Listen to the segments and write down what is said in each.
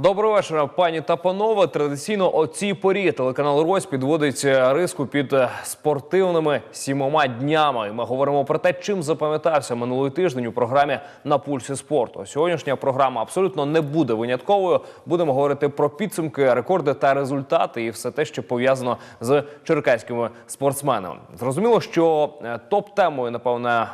Доброго вечора, пані та панове. Традиційно о цій порі телеканал Рось підводить е, риску під е, спортивними сімома днями. Ми говоримо про те, чим запам'ятався минулий тиждень у програмі на пульсі спорту. Сьогоднішня програма абсолютно не буде винятковою. Будемо говорити про підсумки, рекорди та результати, і все те, що пов'язано з черкаськими спортсменами. Зрозуміло, що е, топ-темою, напевне,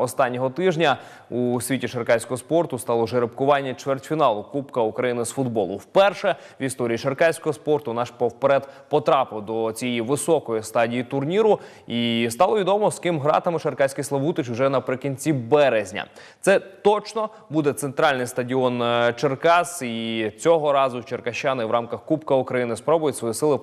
останнього тижня у світі черкаського спорту стало жеребкування чвертьфіналу Кубка України з футболу. Вперше в історії черкаського спорту наш повперед потрапив до цієї високої стадії турніру, і стало відомо, з ким гратиме черкаський Славутич уже наприкінці березня. Це точно буде центральний стадіон е, Черкас. І цього разу черкащани в рамках Кубка України спробують свої сили в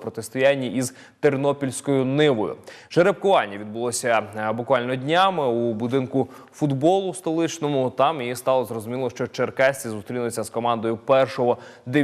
протистоянні із тернопільською нивою. Жеребкування відбулося е, буквально днями у будинку футболу столичному. Там і стало зрозуміло, що черкасці зустрінуться з командою першого дивізіону.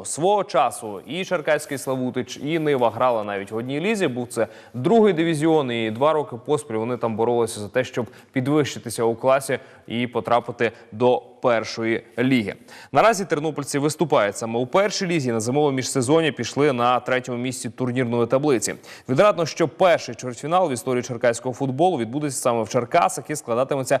Свого часу і Черкаський Славутич, і Нива грали навіть в одній лізі. Був це другий дивізіон, і два роки поспіль вони там боролися за те, щоб підвищитися у класі і потрапити до першої ліги. Наразі тернопільці виступають саме у першій лізі. На зимовому міжсезоні пішли на третьому місці турнірної таблиці. Відрадно, що перший чвертьфінал в історії черкаського футболу відбудеться саме в Черкасах і складатиметься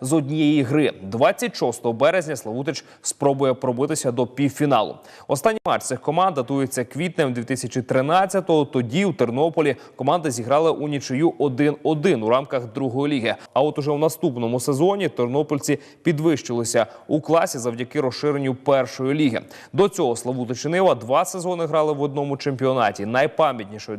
з однієї гри. 26 березня Славутич спробує пробитися до півфіналу. Останній матч цих команд датується квітнем 2013-го. Тоді у Тернополі команди зіграли у нічию 1-1 у рамках другої ліги. А от уже в наступному сезоні тернопільці підвищилися у класі завдяки розширенню першої ліги. До цього Славутич і Нива два сезони грали в одному чемпіонаті. Найпам'ятнішою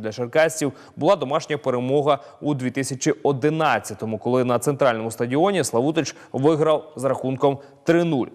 для черкасців була домашня перемога у 2011-му, коли на центральному стадіоні Славутич виграв з рахунком 3-0.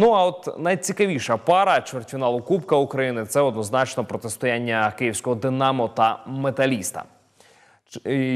Ну а от найцікавіша пара чвертьфіналу Кубка України це однозначно протистояння київського Динамо та Металіста.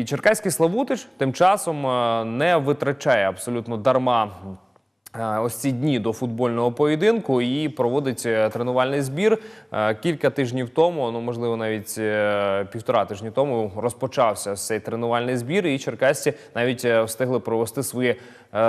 Черкаський Славутич тим часом е, не витрачає абсолютно дарма. Е, Ось ці дні до футбольного поєдинку і проводить тренувальний збір. Е, Кілька тижнів тому, ну можливо, навіть е, півтора тижні тому розпочався цей тренувальний збір, і черкасці навіть встигли провести свої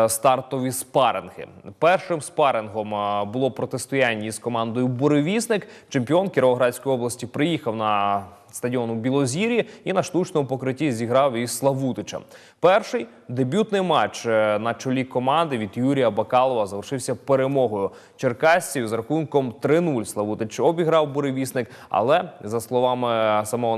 стартові спаринги. Першим спарингом було протистояння із командою Буревісник. Чемпіон Кіровоградської області приїхав на стадіон у Білозір'ї і на штучному покритті зіграв із Славутичем. Перший дебютний матч е, на чолі команди від Юрія Бакалова завершився перемогою черкасців з рахунком 3-0. Славутич обіграв буревісник, але за словами самого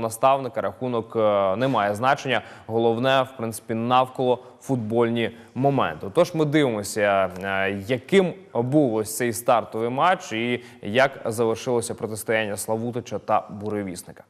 наставника, рахунок е, не має значення. Головне, в принципі, навколо футбольні моменти. Тож ми дивимося, е, яким був ось цей стартовий матч і як завершилося протистояння Славутича та буревісника.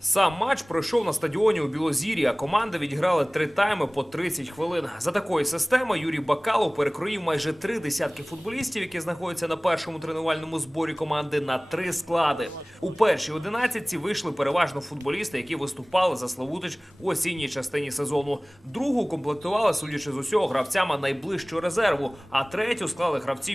Сам матч пройшов на стадіоні у Білозір'ї, а команди відіграли три тайми по 30 хвилин. За такої системи Юрій Бакалов перекроїв майже три десятки футболістів, які знаходяться на першому тренувальному зборі команди на три склади. У першій одинадцятці вийшли переважно футболісти, які виступали за Славутич у осінній частині сезону. Другу комплектували, судячи з усього, гравцями найближчого резерву, а третю склали гравці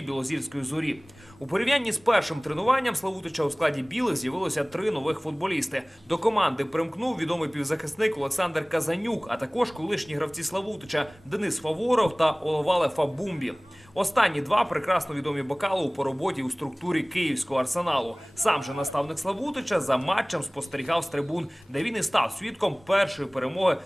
Білозірської зорі. У порівнянні з першим тренуванням Славутича у складі білих з'явилося три нових футболісти. До команди примкнув відомий півзахисник Олександр Казанюк, а також колишні гравці Славутича Денис Фаворов та Оловале Фабумбі. Останні два прекрасно відомі Бакалову по роботі у структурі київського арсеналу. Сам же наставник Славутича за матчем спостерігав з трибун, де він і став свідком першої перемоги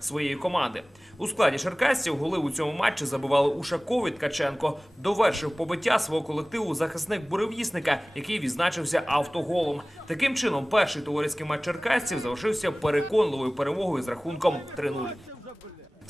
своєї команди. У складі черкасців голи у цьому матчі забивали Ушаков і Ткаченко. Довершив побиття свого колективу захисник буревісника, який відзначився автоголом. Таким чином, перший товариський матч черкасців завершився переконливою перемогою з рахунком 3-0.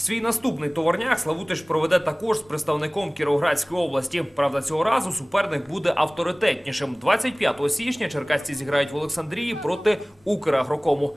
Свій наступний товарняк Славутич проведе також з представником Кіровоградської області. Правда, цього разу суперник буде авторитетнішим. 25 січня черкасці зіграють в Олександрії проти Украгрокому.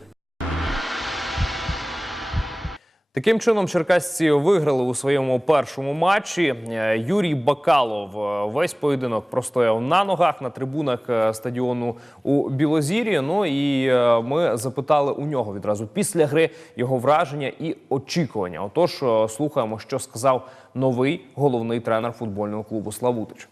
Таким чином, черкасці виграли у своєму першому матчі. Е, Юрій Бакалов е, весь поєдинок простояв на ногах на трибунах е, стадіону у Білозір'ї. Ну і ми запитали у нього відразу після гри його враження і очікування. Отож, слухаємо, що сказав новий головний тренер футбольного клубу Славутич.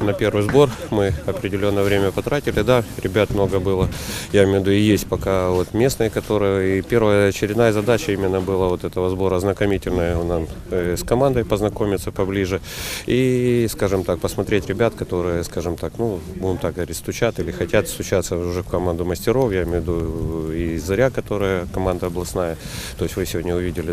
На первый сбор. Мы определенное время потратили, да, ребят много было. Я имею в виду и есть пока вот местные, которые... И первая очередная задача именно была вот этого сбора ознакомительная нам э, с командой познакомиться поближе. И, скажем так, посмотреть ребят, которые, скажем так, ну, будем так говорить, стучат или хотят стучаться уже в команду мастеров. Я имею в виду и Заря, которая команда областная. То есть вы сегодня увидели,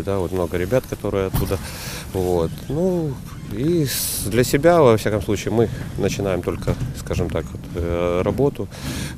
да, вот много ребят, которые оттуда. Вот. Ну, и с- для себя, во всяком случае, мы начинаем только, скажем так, вот, э, работу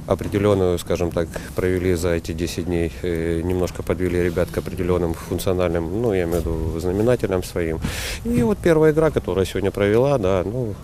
определенную, скажем так, провели за эти 10 дней, э, немножко подвели ребят к определенным функциональным, ну, я имею в виду, знаменателям своим. И вот первая игра, которая сегодня провела, да, ну,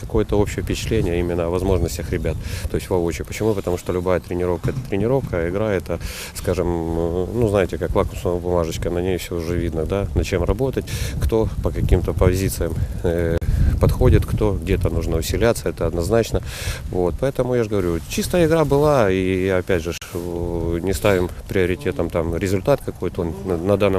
какое-то общее впечатление именно о возможностях ребят, то есть воочию. Почему? Потому что любая тренировка – это тренировка, а игра – это, скажем, э, ну, знаете, как лакмусовая бумажечка, на ней все уже видно, да, на чем работать, кто по каким-то позициям э, подходит, кто где-то нужно усиляться, это однозначно. Вот, поэтому я же говорю, чистая игра была, и опять же, э, не ставим приоритетом там результат какой-то, он на, на данный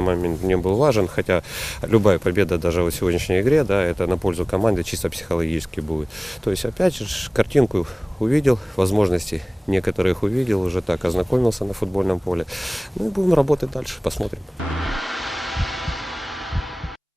момент не был важен, хотя любая победа даже в сегодняшней игре, да, это на пользу команды чисто психологически будет. То есть, опять же, картинку увидел, возможности некоторых увидел, уже так ознакомился на футбольном поле. Ну и будем работать дальше, посмотрим.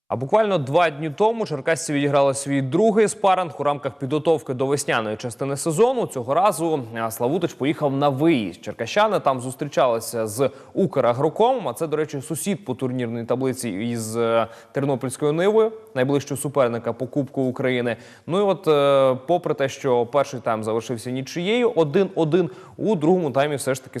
А буквально два дні тому черкасці відіграли свій другий спаринг у рамках підготовки до весняної частини сезону. Цього разу е, Славутич поїхав на виїзд. Черкащани там зустрічалися з Украгрокомом. А це, до речі, сусід по турнірній таблиці із е, Тернопільською Нивою, найближчого суперника по Кубку України. Ну і от, е, попри те, що перший тайм завершився нічиєю, 1-1, у другому таймі все ж таки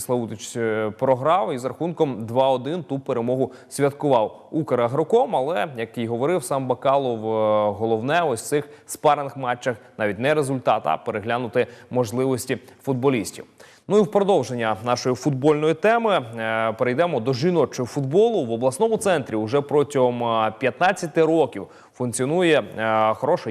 Славутич програв і з рахунком 2-1 ту перемогу святкував Украгроком. Але як і говорив сам Бакалов, е, головне ось цих спаринг матчах навіть не результат, а переглянути можливості футболістів. Ну і в продовження нашої футбольної теми е, перейдемо до жіночого футболу в обласному центрі. Уже протягом е, 15 років функціонує е, хороша,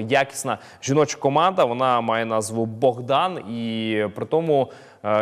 якісна жіноча команда. Вона має назву Богдан, і при тому, е,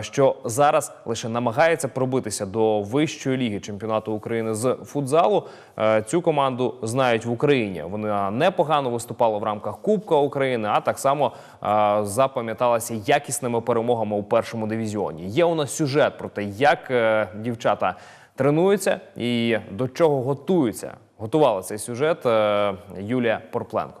що зараз лише намагається пробитися до вищої ліги чемпіонату України з футзалу. е, Цю команду знають в Україні. Вона непогано виступала в рамках Кубка України, а так само е, запам'яталася якісними перемогами у першому дивізіоні. Є у нас сюжет про те, як е, дівчата тренуються і до чого готуються. Готувала цей сюжет е, Юлія Порпленко.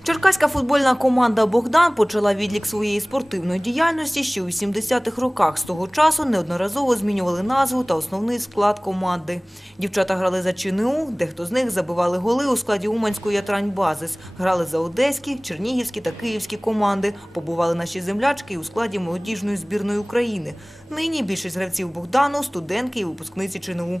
Черкаська футбольна команда «Богдан» почала відлік своєї спортивної діяльності ще у 70-х роках. З того часу неодноразово змінювали назву та основний склад команди. Дівчата грали за ЧНУ, дехто з них забивали голи у складі Уманської «Ятрань-Базис». Грали за одеські, чернігівські та київські команди. Побували наші землячки і у складі молодіжної збірної України. Нині більшість гравців «Богдану» – студентки і випускниці ЧНУ.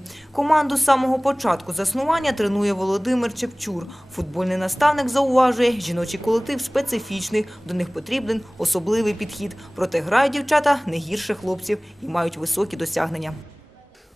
Команду з самого початку заснування тренує Володимир Чепчур. Футбольний наставник зауважує, жіночий колектив специфічний, до них потрібен особливий підхід. Проте грають дівчата не гірше хлопців і мають високі досягнення.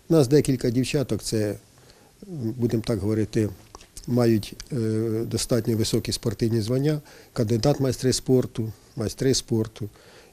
У нас декілька дівчаток, це, будемо так говорити, мають е, достатньо високі спортивні звання, кандидат майстри спорту, майстри спорту.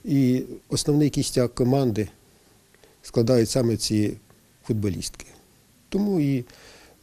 І основний кістяк команди складають саме ці футболістки. Тому і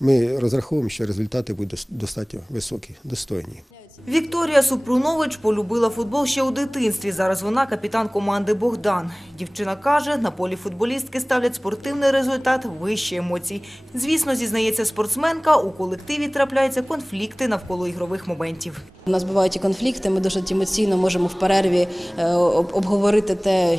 ми розраховуємо, що результати будуть достатньо високі, достойні. Вікторія Супрунович полюбила футбол ще у дитинстві. Зараз вона капітан команди «Богдан». Дівчина каже, на полі футболістки ставлять спортивний результат вище емоцій. Звісно, зізнається спортсменка, у колективі трапляються конфлікти навколо ігрових моментів. У нас бувають і конфлікти. Ми дуже емоційно можемо в перерві е, обговорити те,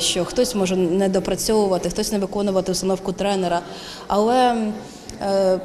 що хтось може не допрацьовувати, хтось не виконувати установку тренера. Але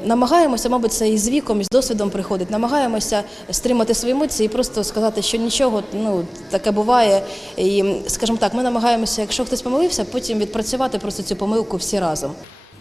намагаємося, мабуть, це і з віком, і з досвідом приходить. Намагаємося стримати свої емоції і просто сказати, що нічого, ну таке буває. І, скажімо так, ми намагаємося, якщо хтось помилився, потім відпрацювати просто цю помилку всі разом.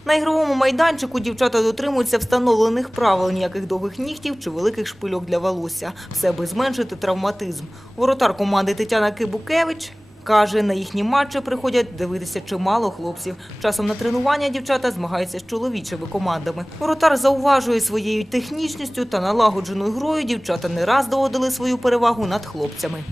На ігровому майданчику дівчата дотримуються встановлених правил, ніяких довгих нігтів чи великих шпильок для волосся. Все аби зменшити травматизм. Воротар команди Тетяна Кибукевич каже, на їхні матчі приходять дивитися чимало хлопців. Часом на тренування дівчата змагаються з чоловічими командами. Воротар зауважує своєю технічністю та налагодженою грою дівчата не раз доводили свою перевагу над хлопцями.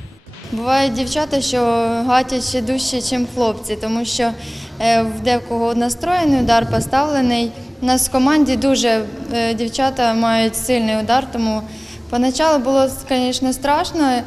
Бувають дівчата, що гатять ще дужче, ніж хлопці, тому що е, в декого одностроєний удар поставлений. У нас в команді дуже е, дівчата мають сильний удар, тому поначалу було, звісно, страшно,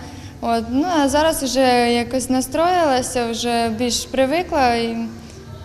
От, ну а зараз вже якось настроїлася, вже більш привикла і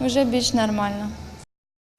вже більш нормально.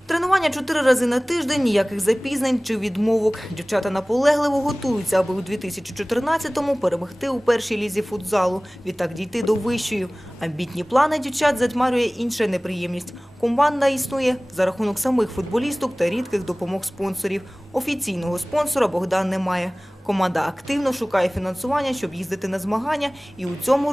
Тренування чотири рази на тиждень, ніяких запізнень чи відмовок. Дівчата наполегливо готуються, аби у 2014-му перемогти у першій лізі футзалу, відтак дійти до вищої. Амбітні плани дівчат затьмарює інша неприємність. Команда існує за рахунок самих футболісток та рідких допомог спонсорів. Офіційного спонсора Богдан не має. Команда активно шукає фінансування, щоб їздити на змагання і у цьому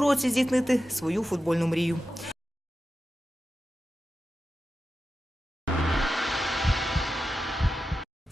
році здійснити свою футбольну мрію.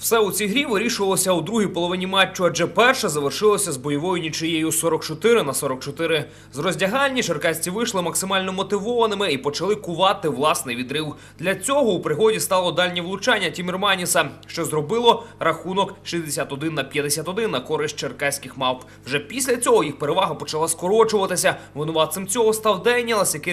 Все у цій грі вирішувалося у другій половині матчу, адже перша завершилася з бойовою нічиєю 44 на 44. З роздягальні черкасці вийшли максимально мотивованими і почали кувати власний відрив. Для цього у пригоді стало дальнє влучання Тімірманіса, що зробило рахунок 61 на 51 на користь черкаських мавп. Вже після цього їх перевага почала скорочуватися. Винуватцем цього став Деніелас, який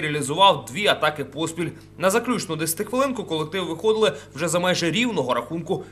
реалізував дві атаки поспіль. На заключну 10 хвилинку колективи виходили вже за майже рівного рахунку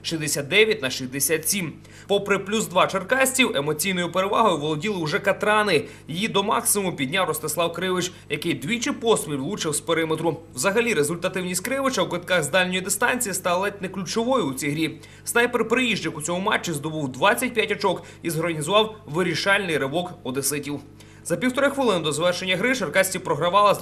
69 на 67. Попри плюс два черкасців, емоційною перевагою володіли уже катрани. Її до максимуму підняв Ростислав Кривич, який двічі поспіль влучив з периметру. Взагалі, результативність Кривича у китках з дальньої дистанції стала ледь не ключовою у цій грі. Снайпер приїжджик у цьому матчі здобув 25 очок і зорганізував вирішальний ривок одеситів. За півтори хвилини до завершення гри черкасці програвала з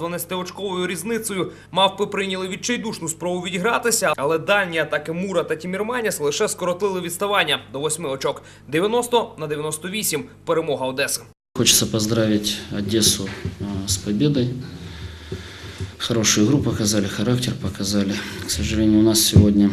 12-очковою різницею. Мавпи прийняли відчайдушну спробу відігратися, але дальні атаки Мура та Тімірманіс лише скоротили відставання до 8 очок. 90 на 98. Перемога Одеси. Хочется поздравить Одессу э, с победой. Хорошую игру показали, характер показали. К сожалению, у нас сегодня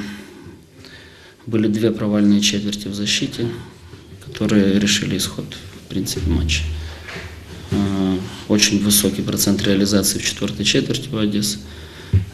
были две провальные четверти в защите, которые решили исход, в принципе, матча. Э, Очень высокий процент реализации в четвертой четверти у Одессы.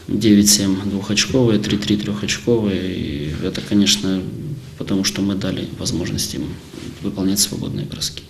9-7 двухочковые, 3-3 трехочковые. И это, конечно, потому что мы дали возможность им выполнять свободные броски.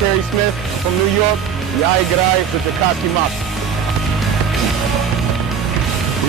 Terry Smith from New York. Я играю за Черкасский Мас.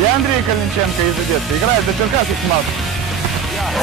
Я Андрей Калинченко из Одессы. Играю за Черкасский Мас.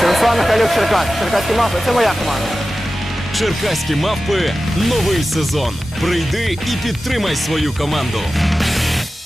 Це Руслан Михайлюк Черкас. Черкаський Мас. Це моя команда. Черкаські мавпи новий сезон. Прийди і підтримай свою команду.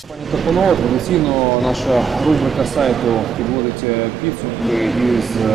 Пані Топонова, традиційно наша рубрика сайту підводить е, підсумки із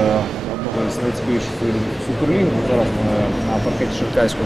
видів Суперліги. Зараз ми на паркеті Черкаського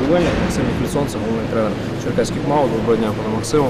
будівельника. Максим Міхлісон, це головний тренер Черкаських МАУ. Доброго дня, пане Максиму.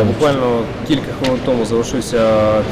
Е, Буквально кілька хвилин тому завершився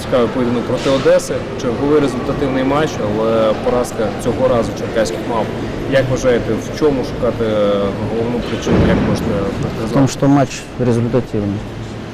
цікавий поєдинок проти Одеси. Черговий результативний матч, але поразка цього разу черкаських мав. Як вважаєте, в чому шукати е, головну причину? Як можете В том, характеризувати? что матч результативный,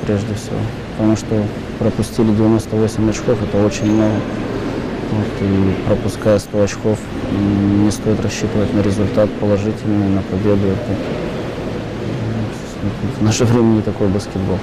прежде всего. Потому что пропустили 98 очков, это очень много. Вот, и пропуская 100 очков, м, не стоит рассчитывать на результат положительный, на победу. Это, м, в наше время не такой баскетбол.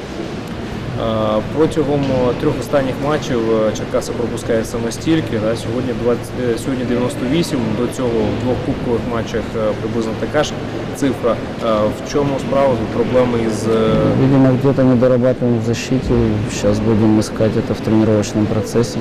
Е, Протягом е, трьох останніх матчів е, Черкаси пропускає саме стільки. Да? Сьогодні, 20, е, сьогодні 98, до цього в двох кубкових матчах е, приблизно така ж цифра. Е, В чому справа тут проблеми із е, Видимо, где-то не дорабатываем в защите. Сейчас будем искать это в тренировочном процессе.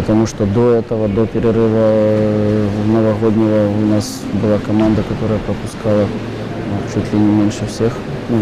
Потому что до этого, до перерыва э, новогоднего у нас была команда, которая пропускала ну, чуть ли не меньше всех. Ну,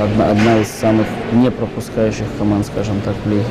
одна, одна из самых не пропускающих команд, скажем так, в лиге.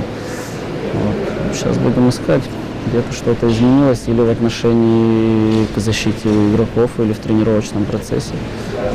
Вот. Сейчас будем искать. Где-то что-то изменилось или в отношении к защите игроков, или в тренировочном процессе.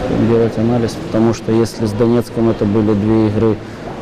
Будем делать анализ, потому что если с Донецком это были две игры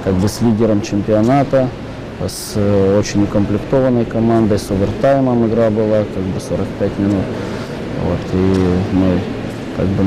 как бы с лидером чемпионата, с э, очень укомплектованной командой, с овертаймом игра была, как бы 45 минут. Вот, и мы как бы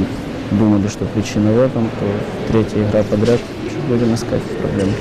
думали, что причина в этом, то третья игра подряд будем искать проблемы.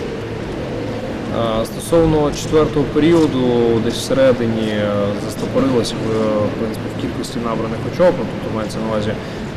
А, Стосовно четвертого періоду, десь всередині е, застопорилось в, в принципі в кількості набраних очок. Ну, тобто мається на увазі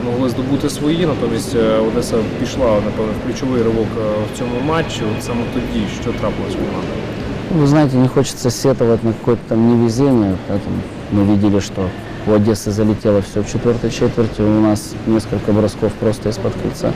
не могли здобути свої. Натомість е, Одеса пішла напевно в ключовий ривок е, в цьому матчі. От саме тоді, що трапилось у команди? Ну, Вы знаете, не хочется сетовать на какое-то там невезение, поэтому мы видели, что У Одессы залетело все в четвертой четверти, у нас несколько бросков просто из-под кольца.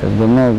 Как бы, ну,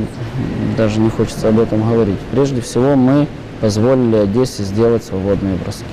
даже не хочется об этом говорить. Прежде всего, мы позволили Одессе сделать свободные броски.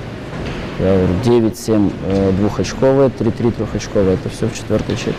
Я говорю, 9-7 э, двухочковые, 3-3 трехочковые. Это все в четвертой четверти.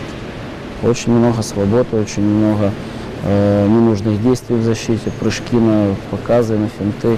Очень много свободы, очень много э, ненужных действий в защите, прыжки на показы, на финты.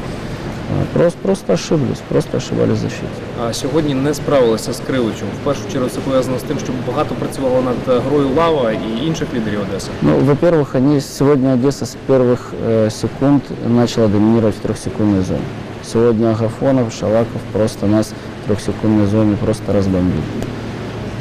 Э, Просто, просто ошиблись, просто ошибались в защите. А сьогодні не справилися з Кривичем. В першу чергу це пов'язано з тим, що багато працювало над грою лава і інших лідерів Одеси. Ну, во-первых, они сегодня Одесса с первых э, секунд начала доминировать в трехсекундной зоне. Сегодня Агафонов, Шалаков просто нас в трехсекундной зоне просто разбомбили.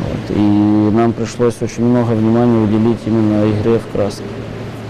Вот. И нам пришлось очень много внимания уделить именно игре в краске.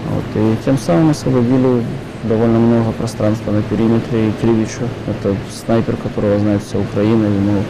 Вот. И тем самым освободили довольно много пространства на периметре. И Кривичу, это снайпер, которого знает вся Украина, ему,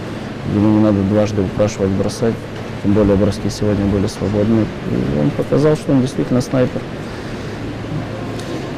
ему не надо дважды упрашивать бросать. Тем более броски сегодня были свободны. И он показал, что он действительно снайпер.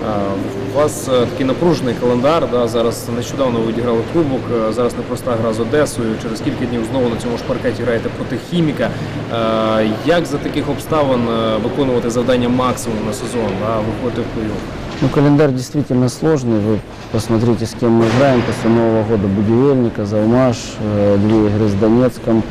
А, У вас е, такий напружений календар. Да, зараз нещодавно ви відіграли кубок. е, Зараз непроста гра з Одесою. Через кілька днів знову на цьому ж паркеті граєте проти хіміка. Е, Як за таких обставин е, виконувати завдання максимум на сезон, да, виходити в плей-офф? Ну, календарь действительно сложный. Вы посмотрите, с кем мы играем. После Нового года Будивельника, Залмаш, э, две игры с Донецком.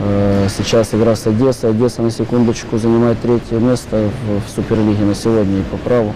Э, Сейчас игра с Одессой. Одесса на секундочку занимает третье место в, в Суперлиге на сегодня и по праву.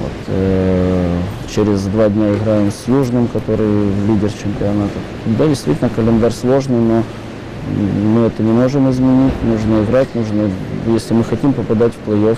Вот, э, Через два дня играем с Южным, который лидер чемпионата. Да, действительно, календарь сложный, но мы это не можем изменить. Нужно играть, нужно, если мы хотим попадать в плей-офф.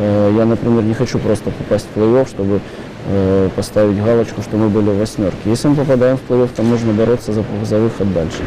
Э, Я, например, не хочу просто попасть в плей-офф, чтобы э, поставить галочку, что мы были в восьмерке. Если мы попадаем в плей-офф, то нужно бороться за, за выход дальше.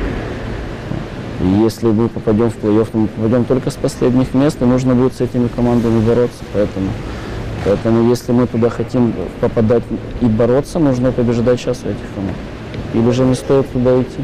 И если мы попадем в плей-офф, то мы попадем только с последних мест, и нужно будет с этими командами бороться. Поэтому, поэтому если мы туда хотим попадать и бороться, нужно побеждать сейчас у этих команд. Или же не стоит туда идти.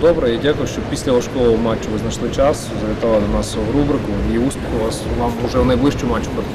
Добре, і дякую, що після важкого матчу ви знайшли час, завітали до нас в рубрику. І успіху вас вам вже в найближчому матчу проти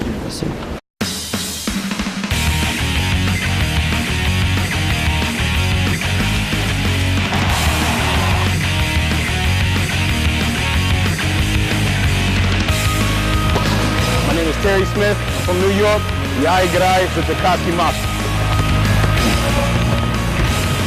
is Terry Smith from New York. Я играю за Черкасский Мав.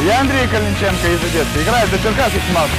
Я Андрей Калинченко из Одессы. Играю за Черкасский Мав.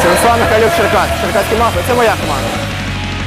Станислав Михайлюк Черкас. Черкасский Мав. Це моя команда.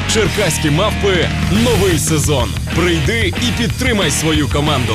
Черкаські мавпи новий сезон. Прийди і підтримай свою команду.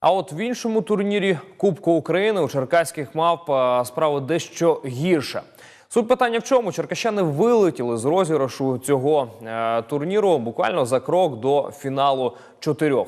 А от в іншому турнірі Кубку України у черкаських мав е, справа дещо гірша. Суть питання в чому? Черкащани вилетіли з розіграшу цього е, турніру буквально за крок до фіналу чотирьох.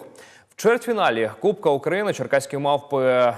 В чвертьфіналі Кубка України черкаські мавпи е,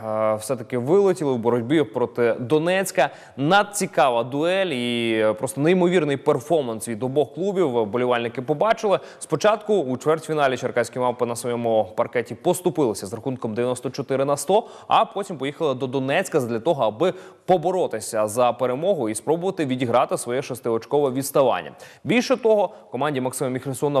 все-таки вилетіли у боротьбі проти Донецька. Надцікава дуель і е, просто неймовірний перформанс від обох клубів. Болівальники побачили. Спочатку у чвертьфіналі черкаські мавпи на своєму паркеті поступилися з рахунком 94 на 100, а потім поїхали до Донецька для того, аби поборотися за перемогу і спробувати відіграти своє шестиочкове відставання. Більше того, команді Максима Міхельсона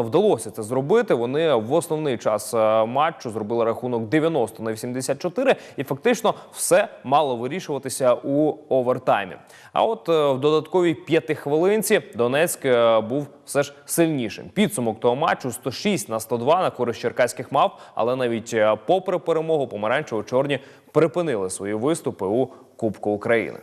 вдалося це зробити. Вони в основний час е, матчу зробили рахунок 90 на 84, і фактично все мало вирішуватися у овертаймі. А от е, в додатковій п'ятихвилинці Донецьк е, був все ж сильнішим. Підсумок того матчу 106 на 102 на користь черкаських мав, але навіть е, попри перемогу помаранчево-чорні припинили свої виступи у Кубку України.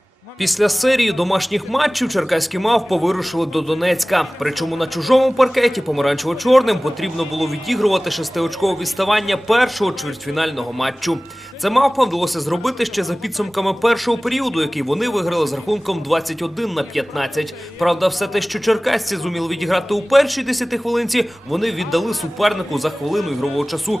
Після серії домашніх матчів черкаські мавпи вирушили до Донецька. Причому на чужому паркеті помаранчево-чорним потрібно було відігрувати шестиочкове відставання першого чвертьфінального матчу. Це мавпам вдалося зробити ще за підсумками першого періоду, який вони виграли з рахунком 21 на 15. Правда, все те, що черкасці зуміли відіграти у першій десятихвилинці, вони віддали супернику за хвилину ігрового часу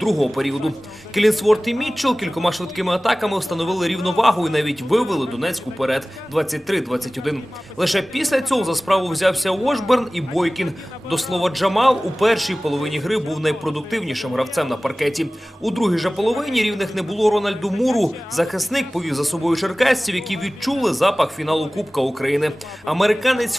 другого періоду. Кілінсворт і Мітчелл кількома швидкими атаками встановили рівновагу і навіть вивели Донецьку вперед 23-21. Лише після цього за справу взявся Ошберн і Бойкін. До слова, Джамал у першій половині гри був найпродуктивнішим гравцем на паркеті. У другій же половині рівних не було Рональду Муру. Захисник повів за собою черкасців, які відчули запах фіналу Кубка України. Американець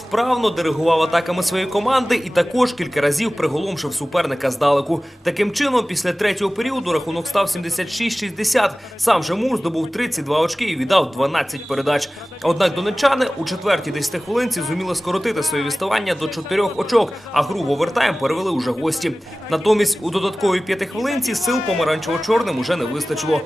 вправно диригував атаками своєї команди і також кілька разів приголомшив суперника здалеку. Таким чином, після третього періоду рахунок став 76-60. Сам же Мур здобув 32 очки і віддав 12 передач. Однак донечани у четвертій 10 хвилинці зуміли скоротити своє відставання до 4 очок, а гру в овертайм перевели уже гості. Натомість у додатковій п'яти хвилинці сил помаранчево-чорним уже не вистачило.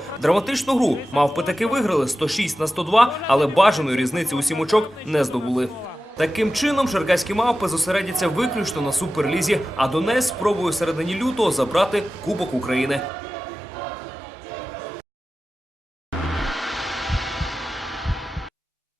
Драматичну гру мавпи таки виграли 106 на 102, але бажаної різниці у сім очок не здобули. Таким чином, черкаські мавпи зосередяться виключно на суперлізі, а Донець спробує середині лютого забрати Кубок України.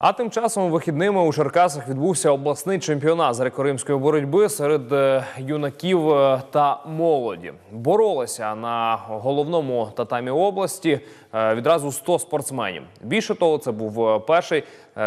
А тим часом вихідними у Черкасах відбувся обласний чемпіонат з греко-римської боротьби серед е, юнаків е, та молоді. Боролися на головному татамі області е, відразу 100 спортсменів. Більше того, це був перший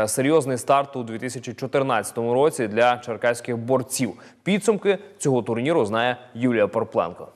серйозний старт у 2014 році для черкаських борців. Підсумки цього турніру знає Юлія Порпленко.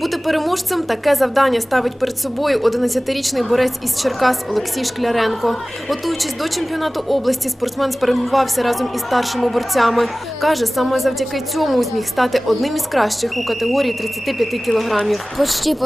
Бути переможцем таке завдання ставить перед собою 11-річний борець із Черкас Олексій Шкляренко. Готуючись до чемпіонату області, спортсмен спарингувався разом із старшими борцями. Каже, саме завдяки цьому зміг стати одним із кращих у категорії 35 кілограмів. почти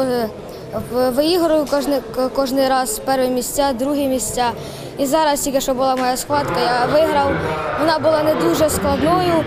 виіграю кожен, кожен раз перші місця, другі місця. І зараз тільки що була моя схватка, я виграв. Вона була не дуже складною.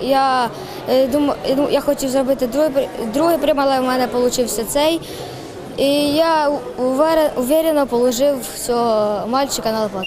я, е, думаю, я хотів зробити другий, при- другий прийм, але в мене вийшов цей. І я увер- уверено положив цього мальчика на лопатку.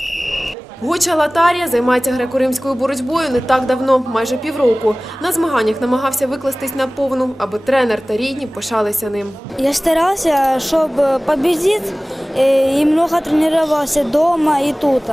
Гоча Латарія займається греко-римською боротьбою не так давно, майже півроку. На змаганнях намагався викластись на повну, аби тренер та рідні пишалися ним. Я старался, чтобы победить, э, и много тренировался дома и тут.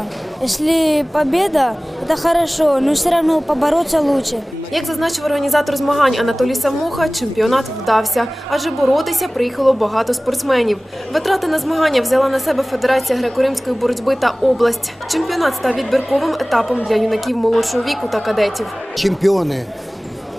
Если победа, это хорошо, но все равно побороться лучше. Як зазначив організатор змагань Анатолій Самуха, чемпіонат вдався, адже боротися приїхало багато спортсменів. Витрати на змагання взяла на себе Федерація греко-римської боротьби та область. Чемпіонат став відбірковим етапом для юнаків молодшого віку та кадетів. Чемпіони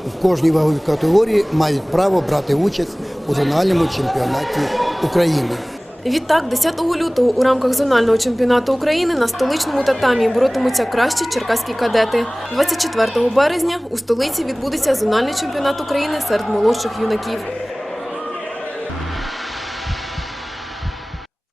в кожній ваговій категорії мають право брати участь у зональному чемпіонаті України. Відтак, 10 лютого у рамках зонального чемпіонату України на столичному татамі боротимуться кращі черкаські кадети. 24 березня у столиці відбудеться зональний чемпіонат України серед молодших юнаків.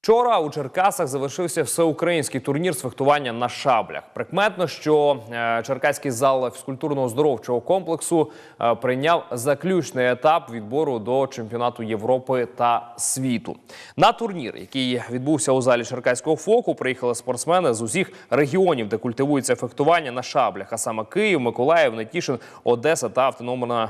Вчора у Черкасах завершився всеукраїнський турнір з фехтування на шаблях. Прикметно, що е, Черкаський зал фізкультурно-оздоровчого комплексу е, прийняв заключний етап відбору до чемпіонату Європи та світу. На турнір, який відбувся у залі Черкаського фоку, приїхали спортсмени з усіх регіонів, де культивується фехтування на шаблях, а саме Київ, Миколаїв, Нетішин, Одеса та Автономна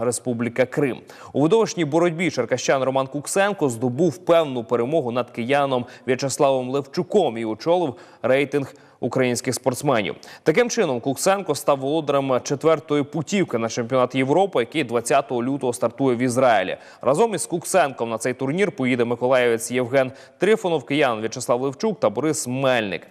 Республіка Крим. У видовищній боротьбі черкащан Роман Куксенко здобув певну перемогу над кияном В'ячеславом Левчуком і очолив рейтинг українських спортсменів. Таким чином, Куксенко став володарем четвертої путівки на чемпіонат Європи, який 20 лютого стартує в Ізраїлі. Разом із Куксенком на цей турнір поїде миколаївець Євген Трифонов, киян В'ячеслав Левчук та Борис Мельник.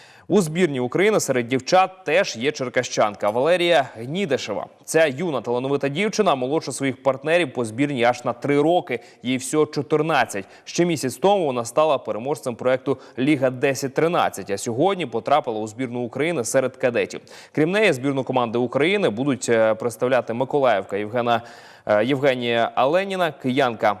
У збірні України серед дівчат теж є черкащанка Валерія Гнідешева. Ця юна талановита дівчина молодша своїх партнерів по збірні аж на три роки. Їй всього 14. Ще місяць тому вона стала переможцем проекту Ліга 10-13, а сьогодні потрапила у збірну України серед кадетів. Крім неї, збірну команди України будуть е, представляти Миколаївка Євгена е, Євгенія Аленіна, киянка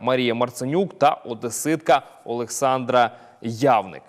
Марія Марценюк та одеситка Олександра Явник.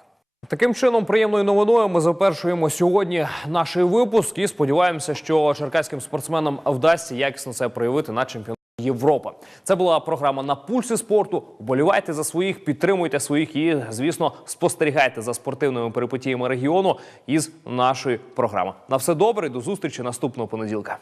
Таким чином, приємною новиною ми завершуємо сьогодні наш випуск і сподіваємося, що черкаським спортсменам вдасться якісно себе проявити на чемпіонаті Європи. Це була програма на пульсі спорту. Вболівайте за своїх, підтримуйте своїх і, звісно, спостерігайте за спортивними перипетіями регіону із нашої програми. На все добре, до зустрічі наступного понеділка.